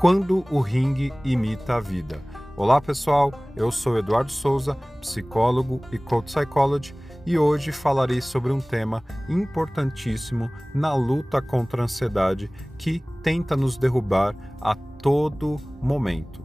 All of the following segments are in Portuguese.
Quando o ringue imita a vida. Olá pessoal, eu sou Eduardo Souza, psicólogo e coach psychology, e hoje falarei sobre um tema importantíssimo na luta contra a ansiedade que tenta nos derrubar a todo momento.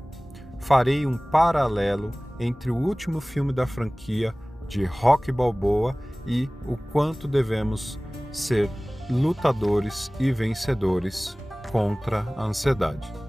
Farei um paralelo entre o último filme da franquia de Rock Balboa e o quanto devemos ser lutadores e vencedores contra a ansiedade.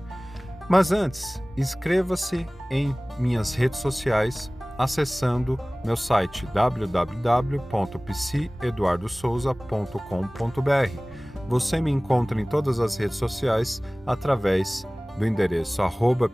Mas antes, inscreva-se em minhas redes sociais acessando meu site www.pseduardosouza.com.br. Você me encontra em todas as redes sociais através do endereço arroba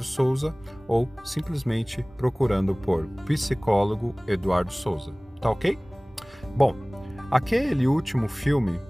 Souza ou simplesmente procurando por psicólogo Eduardo Souza. Tá ok? Bom, aquele último filme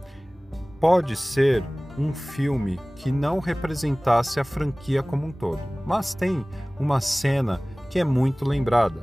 pode ser um filme que não representasse a franquia como um todo, mas tem uma cena que é muito lembrada.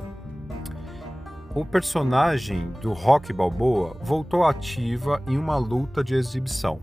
O personagem do Rock Balboa voltou ativa em uma luta de exibição,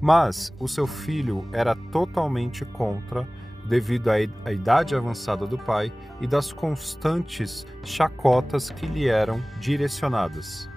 mas o seu filho era totalmente contra devido à idade avançada do pai e das constantes chacotas que lhe eram direcionadas.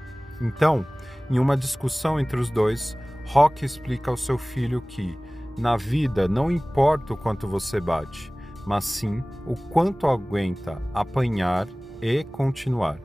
Então, em uma discussão entre os dois, Rock explica ao seu filho que, na vida, não importa o quanto você bate, mas sim o quanto aguenta apanhar e continuar.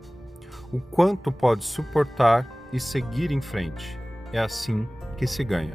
O quanto pode suportar e seguir em frente. É assim que se ganha.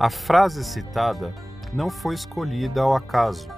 A frase citada não foi escolhida ao acaso.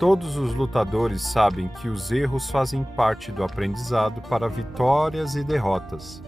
Todos os lutadores sabem que os erros fazem parte do aprendizado para vitórias e derrotas.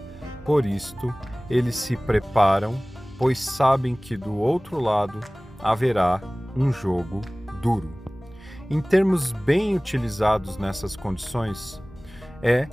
Por isto, eles se preparam pois sabem que do outro lado haverá um jogo duro. Em termos bem utilizados nessas condições, é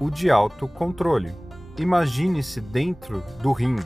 o de autocontrole. Imagine-se dentro do ringue.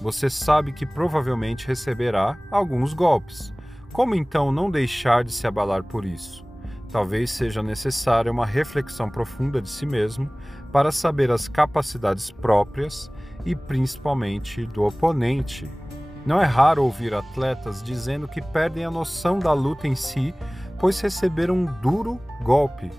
Você sabe que provavelmente receberá alguns golpes. Como então não deixar de se abalar por isso? Talvez seja necessária uma reflexão profunda de si mesmo para saber as capacidades próprias e principalmente do oponente. Não é raro ouvir atletas dizendo que perdem a noção da luta em si, pois receberam um duro golpe.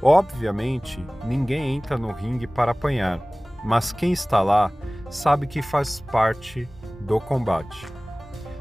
Obviamente, ninguém entra no ringue para apanhar, mas quem está lá sabe que faz parte do combate.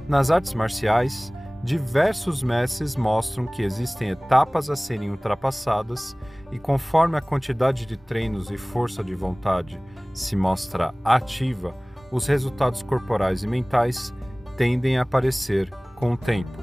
Nas artes marciais, diversos mestres mostram que existem etapas a serem ultrapassadas e, conforme a quantidade de treinos e força de vontade se mostra ativa, os resultados corporais e mentais tendem a aparecer com o tempo.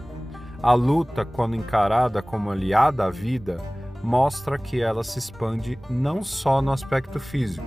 A luta, quando encarada como aliada à vida, mostra que ela se expande não só no aspecto físico,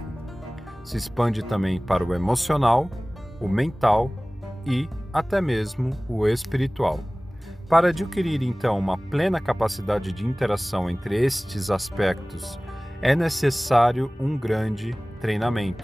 se expande também para o emocional, o mental e até mesmo o espiritual. Para adquirir então uma plena capacidade de interação entre estes aspectos, é necessário um grande treinamento.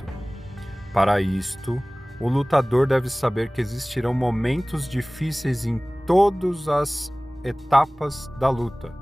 Para isto, o lutador deve saber que existirão momentos difíceis em todas as etapas da luta.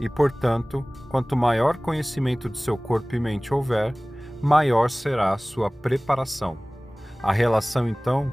E, portanto, quanto maior conhecimento de seu corpo e mente houver, maior será a sua preparação. A relação, então,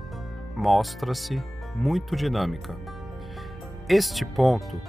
mostra-se muito dinâmica. Este ponto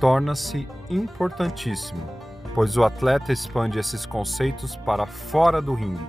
torna-se importantíssimo pois o atleta expande esses conceitos para fora do ringue.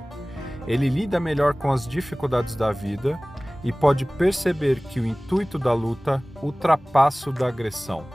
Ele lida melhor com as dificuldades da vida e pode perceber que o intuito da luta ultrapassa o da agressão.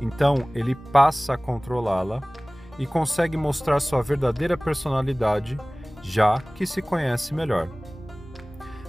Então, ele passa a controlá-la e consegue mostrar sua verdadeira personalidade, já que se conhece melhor.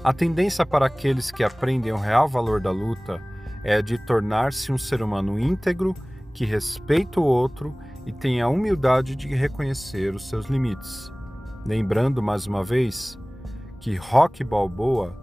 A tendência para aqueles que aprendem o real valor da luta é de tornar-se um ser humano íntegro que respeita o outro e tenha a humildade de reconhecer os seus limites. Lembrando mais uma vez que Rock Balboa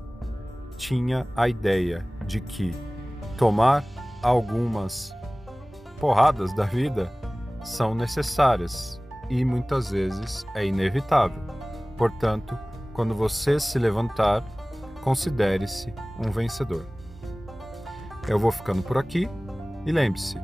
tinha a ideia de que tomar algumas porradas da vida são necessárias e muitas vezes é inevitável. Portanto, quando você se levantar, considere-se um vencedor. Eu vou ficando por aqui e lembre-se,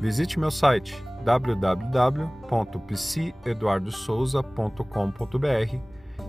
visite meu site www.pseduardosouza.com.br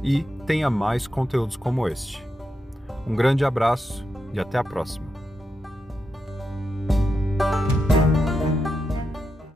e tenha mais conteúdos como este. Um grande abraço e até a próxima.